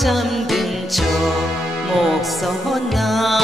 잠든 저 목서나.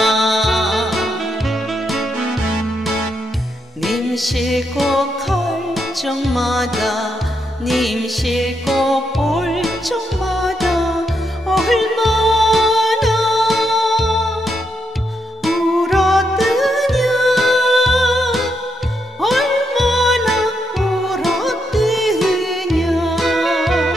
님 실고 갈 적마다 님 실고 올 적마다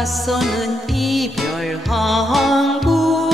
돌아서는 이별 항구.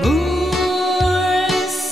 물새도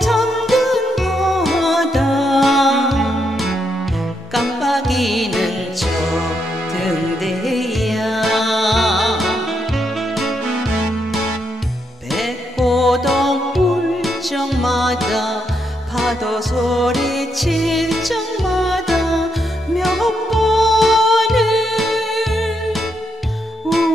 잠든 바다 깜빡이는 저 등대야. 백고동 울적마다 파도 소리치